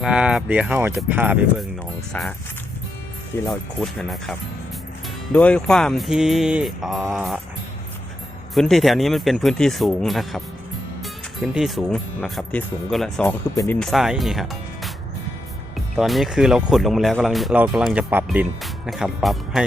ครับเดี๋ยวเฮาจะพาไปเบิ่งหนองสาที่เราคุดนะนะครับ โดยความที่พื้นที่แถวนี้มันเป็นพื้นที่สูงนะครับ พื้นที่สูงนะครับ ที่สูงก็ละสองคือเป็นดินทรายนี่ครับตอนนี้คือเราขุดลงมาแล้วกำลังเรากำลังจะปรับดินนะครับ ปรับให้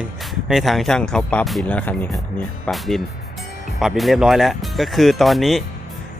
ให้ทางช่างเขาปรับดินแล้วครับนี่ครับเนี่ยปรับดิน ปรับดินเรียบร้อยแล้ว ก็คือตอนนี้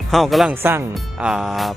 เฮากำลังสร้าง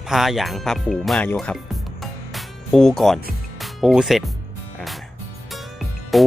พาหยางพาปูมาอยู่ครับ ปูก่อน ปูเสร็จปู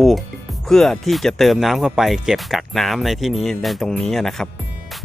เพื่อที่จะเติมน้ำเข้าไปเก็บกักน้ำในที่นี้ในตรงนี้นะครับ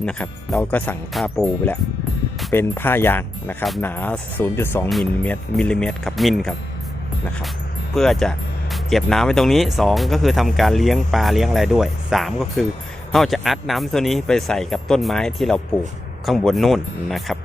นะครับ เราก็สั่งผ้าปูไปแล้ว เป็นผ้ายางนะครับ หนา 0.2มิลลิเมตรมิลลิเมตรครับมิลครับนะครับ เพื่อจะเก็บน้ำไว้ตรงนี้ 2 ก็คือทำการเลี้ยงปลาเลี้ยงอะไรด้วย 3 ก็คือเราจะอัดน้ำตัวนี้ไปใส่กับต้นไม้ที่เราปลูกข้างบนนู่นนะครับ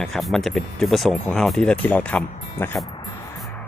นะครับ มันจะเป็นจุดประสงค์ของเราที่ที่เราทำนะครับ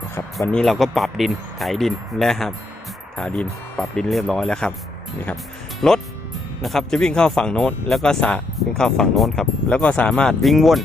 นะครับวันนี้เราก็ปรับดินไถดินแล้วครับถาดินปรับดินเรียบร้อยแล้วครับนี่ครับรถนะครับจะวิ่งเข้าฝั่งโน้นแล้วก็สาวิ่งเข้าฝั่งโน้นครับแล้วก็สามารถวิ่งวน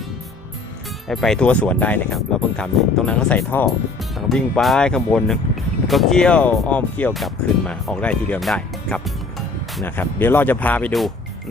ให้ไปทั่วสวนได้เลยครับ เราเพิ่งทำนี่ตรงนั้นก็ใส่ท่อแล้วก็วิ่งไปข้างบนนึงก็เกี่ยวอ้อมเกี่ยวกลับขึ้นมาออกได้ที่เดิมได้ครับนะครับ เดี๋ยวเราจะพาไปดู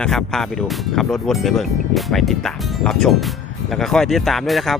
นะครับ พาไปดูขับรถวนไปเบิ่งเดี๋ยวไปติดตามรับชม แล้วก็ค่อยติดตามด้วยนะครับ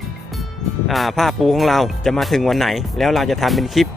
ผ้าปูของเราจะมาถึงวันไหน แล้วเราจะทำเป็นคลิป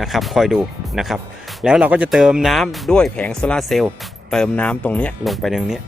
นะครับคอยดูนะครับ แล้วเราก็จะเติมน้ำด้วยแผงโซลาเซลล์เติมน้ำตรงนี้ลงไปตรงนี้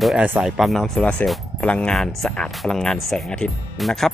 โดยอาศัยปั๊มน้ำโซลาเซลล์พลังงานสะอาดพลังงานแสงอาทิตย์นะครับ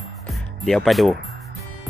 เดี๋ยวไปดู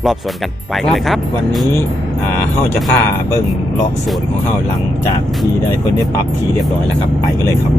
รอบสวนกันไปกันเลยครับ วันนี้อ่าเฮาจะพาเบิ่งเลาะสวนของเฮาหลังจากที่ได้เพิ่นได้ปรับทีเรียบร้อยแล้วครับ ไปกันเลยครับ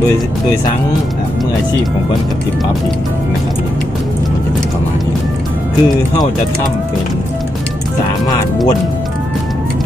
โดยโดยสังอ่ามืออาชีพของเบิ้ลกับทิปปับดินนะครับมันจะเป็นประมาณนี้ คือเข้าจะทำเป็นสามารถวน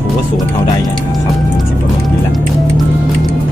หัวสวนเฮาได้นะครับสิบประมาณนี้แหละ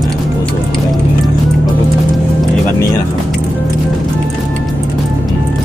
อ่าหัวสวนเฮาได้นะครับเราต้องทำในวันนี้แหละครับ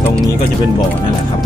ตรงนี้ก็จะเป็นบ่อนั่นแหละครับ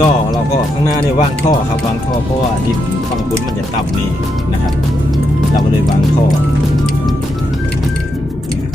ก็เราก็ข้างหน้าเนี่ยวางท่อครับวางท่อเพราะว่าดินฝั่งบุญมันจะต่ำนี่นะครับ เราก็เลยวางท่อ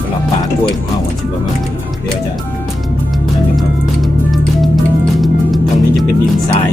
สำหรับปลากล้วยของเราชิประมาณนี้ครับเดี๋ยวจะนั่นนะครับตรงนี้จะเป็นดินทราย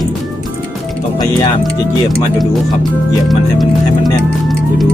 ต้องพยายามจะเหยียบมันดูดูครับเหยียบมันให้มันให้มันแน่นดูดู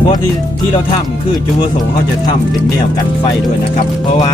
เพราะที่ที่เราทำคือจุดประสงค์เขาจะทำเป็นแนวกันไฟด้วยนะครับ เพราะว่า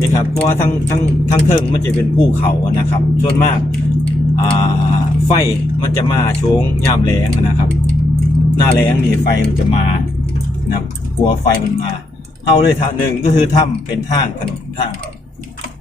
นี่ครับเพราะว่าทั้งทั้งทั้งเทิงมันจะเป็นภูเขานะครับส่วนมากาไฟมันจะมาช่วงยามแล้งนะครับ หน้าแล้งนี่ไฟมันจะมานะครับกลัวไฟมันมาเอาเลยทางหนึ่งก็คือทำเป็นทางถนนทาง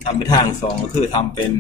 ทำเป็นทางสองก็คือทำเป็น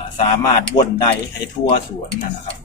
าสามารถวนได้ให้ทั่วสวนนะครับ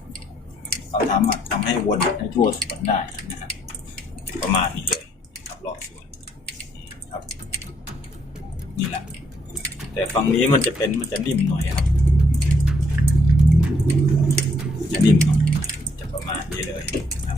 เราทำทำให้วนให้ทั่วสวนได้นะครับ ประมาณนี้เลย แต่ฝั่งนี้มันจะเป็นมันจะนิ่มหน่อยครับจะนิ่มหน่อยจะประมาณนี้เลยครับ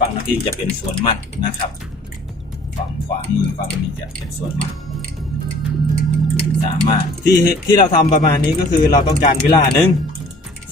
ฝั่งที่จะเป็นสวนมันนะครับ ฝั่งขวามือฝั่งนี้จะเป็นสวนมันสามารถที่ที่เราทำประมาณนี้ก็คือเราต้องการเวลาหนึ่ง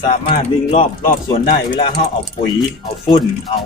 สามารถวิ่งรอบรอบสวนได้เวลาเขาเอาปุ๋ย เอาฝุ่น เอา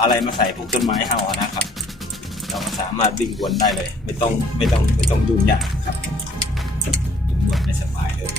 อะไรมาใส่ปลูกต้นไม้เขานะครับ เราสามารถวิ่งวนได้เลย ไม่ต้องไม่ต้องไม่ต้องยุ่งยากครับวิ่งวนได้สบายเลย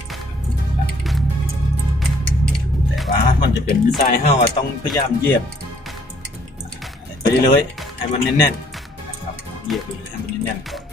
แต่ว่ามันจะเป็นดีไซน์เขาอะต้องพยายามเยียบไปเรื่อยๆให้มันแน่นๆนะครับเยียบไปเลยให้มันแน่นๆก่อน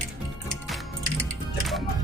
จะประมาณ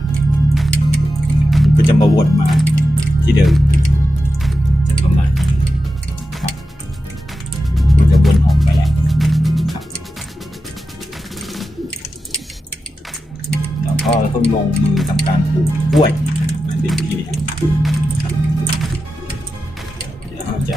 ก็จะมาวนมาที่เดิม พิ่งลงมือทำการปลูกกล้วยมันเป็นที่เดี๋ยวเราจะ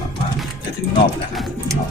ประมาณจะถึงรอบแล้วครับรอบ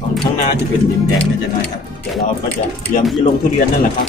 ตรงข้างหน้าจะเป็นดินแดงนั่นจะน้อยครับเดี๋ยวเราก็จะเตรียมที่ลงทุเรียนนั่นแหละครับ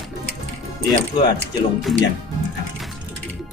เตรียมเพื่อที่จะลงทุเรียนนะครับ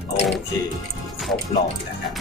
โอเคครบรอบนะครับ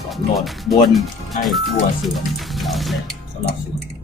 โอก็โหลดบนให้ทั่วสวนเราและสำหรับสวน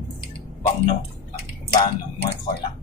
วังนอกหลังบ้านหลังม้อยคอยหลัง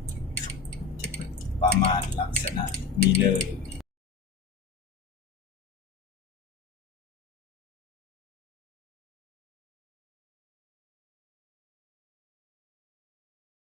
จะเป็นประมาณลักษณะนี้เลย